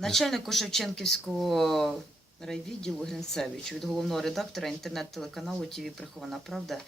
Начальнику Шевченківського райвідділу Гринцевичу від головного редактора інтернет-телеканалу ТВ Прихована Правда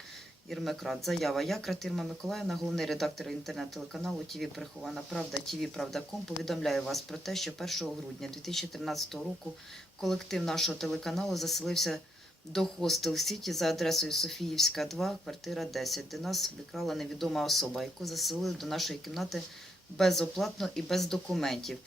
Ірмекрат. Заява. Я, Кратирма Миколаївна, головний редактор інтернет-телеканалу ТВ Прихована Правда, ТВ Правда.ком, повідомляю вас про те, що 1 грудня 2013 року колектив нашого телеканалу заселився до хостел Сіті за адресою Софіївська, 2, квартира 10, де нас викрала невідома особа, яку заселили до нашої кімнати безоплатно і без документів.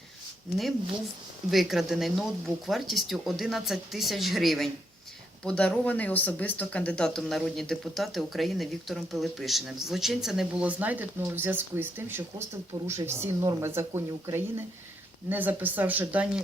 Ним був викрадений ноутбук вартістю 11 тисяч гривень, подарований особисто кандидатом народні депутати України Віктором Пилипишиним. Злочинця не було знайдено у зв'язку із тим, що хостел порушив всі норми законів України, не записавши дані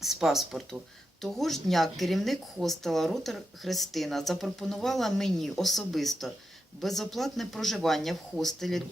з паспорту. Того ж дня керівник хостела Ротер Христина запропонувала мені особисто безоплатне проживання в хостелі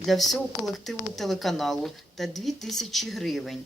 для всього колективу телеканалу та 2 тисячі гривень.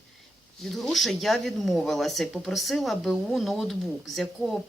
Від грошей я відмовилася і попросила БУ ноутбук, з якого б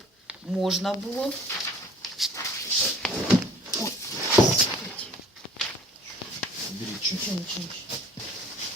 можна було.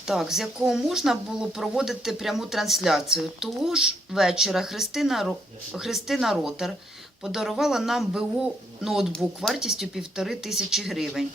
Так, з якого можна було проводити пряму трансляцію. Того ж вечора Христина, Христина Ротер подарувала нам БУ ноутбук вартістю півтори тисячі гривень.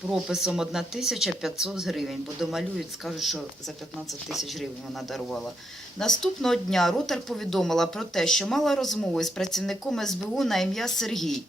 Прописом 1500 гривень, бо домалюють, скажуть, що за 15 тисяч гривень вона дарувала. Наступного дня Ротер повідомила про те, що мала розмову з працівником СБУ на ім'я Сергій,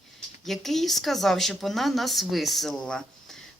який сказав, що вона нас виселила.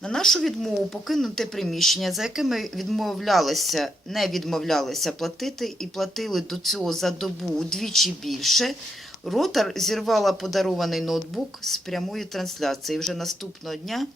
На нашу відмову покинути приміщення, за яке ми відмовлялися, не відмовлялися платити і платили до цього за добу удвічі більше, Ротар зірвала подарований ноутбук з прямої трансляції. Вже наступного дня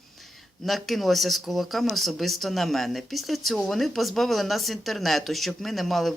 накинулася з кулаками особисто на мене. Після цього вони позбавили нас інтернету, щоб ми не мали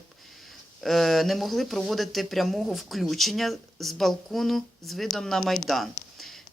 е, не могли проводити прямого включення з балкону з видом на Майдан,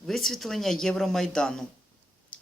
висвітлення Євромайдану.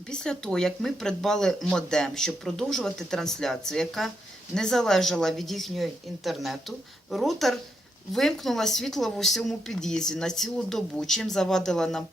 Після того, як ми придбали модем, щоб продовжувати трансляцію, яка не залежала від їхнього інтернету, ротор вимкнула світло в усьому під'їзді на цілу добу, чим завадила нам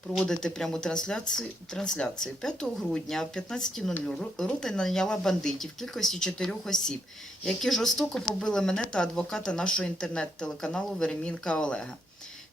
проводити пряму трансляцію. трансляцію. 5 грудня о 15.00 рота наняла бандитів кількості чотирьох осіб, які жорстоко побили мене та адвоката нашого інтернет-телеканалу Веремінка Олега.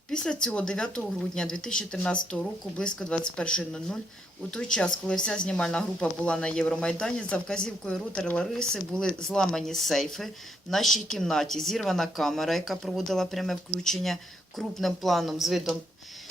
Після цього 9 грудня 2013 року, близько 21.00, у той час, коли вся знімальна група була на Євромайдані, за вказівкою рутер Лариси були зламані сейфи в нашій кімнаті, зірвана камера, яка проводила пряме включення крупним планом з видом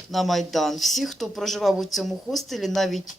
на Майдан. Всі, хто проживав у цьому хостелі, навіть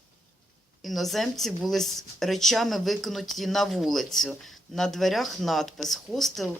іноземці, були з речами викинуті на вулицю. На дверях надпис Хостел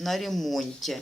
на ремонті.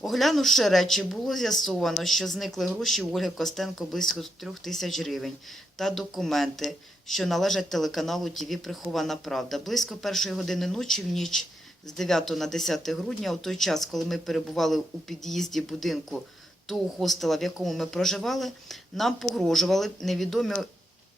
Оглянувши речі, було з'ясовано, що зникли гроші у Ольги Костенко близько трьох тисяч гривень та документи, що належать телеканалу ТВ Прихована Правда. Близько першої години ночі в ніч з 9 на 10 грудня, у той час, коли ми перебували у під'їзді будинку того хостела, в якому ми проживали, нам погрожували невідомі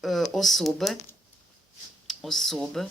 е, особи, особи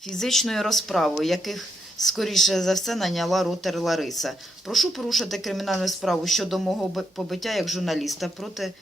фізичною розправою, яких скоріше за все наняла ротер Лариса. Прошу порушити кримінальну справу щодо мого побиття як журналіста проти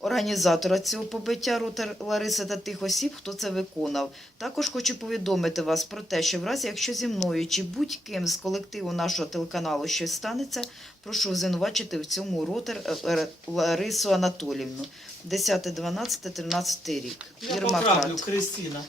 організатора цього побиття ротер Лариси та тих осіб, хто це виконав. Також хочу повідомити вас про те, що в разі, якщо зі мною чи будь-ким з колективу нашого телеканалу щось станеться, прошу звинувачити в цьому ротер е, Ларису Анатолівну. 10-12-13 рік. Я поправлю, Крістіна.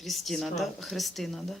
Крістіна, да? Христина, да?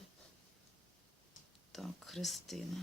Так, Христина.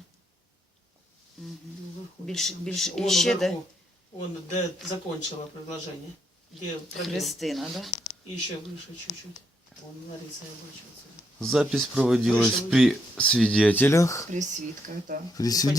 Угу. Більше, більше, і Он ще де? вверху. Он, де закончила предложение. Где пробел. Христина, да? И еще выше чуть-чуть. Вон, Лариса, я бачу. оце. Запись проводилась Слышал. при свидетелях. При свідках, так. При свиде-